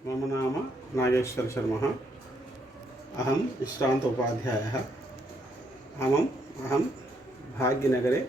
మమ నామ నాగేశ్వర శర్మ అహం విశ్రాంత ఉపాధ్యాయ అమం అహం భాగ్యనగరే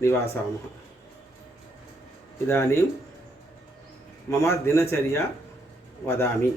నివాసామహ ఇదానీం మమ దినచర్య వదామి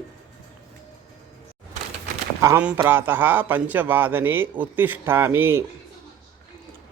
అహం ప్రాత పంచవాదనే ఉత్తిష్టామి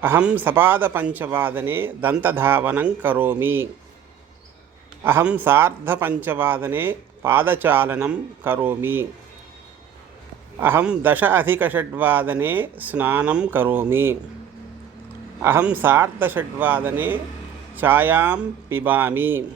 అహం సపాదపంచవాదనే దంతధావనం కరోమి అహం సార్ధపంచవాదనే పాదచాలనం కరోమి. అహం దశ అధికషడ్వాదనే స్నానం కరోమి. అహం సార్ధషడ్వాదనే ఛాయాం పిబామి.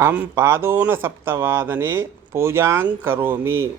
అహం పాదోన పాదోనసప్తవాదనే పూజాం కరోమి.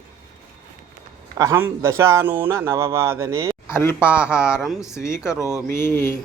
అహం దశానూన నవవాదనే అల్పాహారం స్వీకరోమి.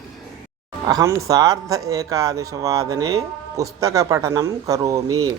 అహం సార్ధ ఏకాదశవాదనే పుస్తకపఠనం కరోమి.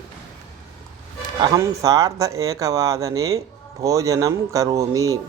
అహం సార్ధ ఏకవాదనే భోజనం కరోమి.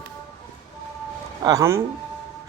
అహం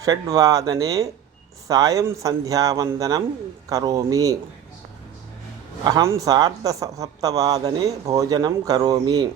షడ్వాదనే సాయం సంధ్యావందనం కరోమి. అహం సార్ధ సప్తవాదనే భోజనం కరోమి.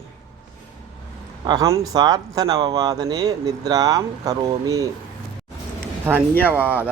అహం సార్ధనవవాదనే నిద్రాం కరోమి. ధన్యవాద.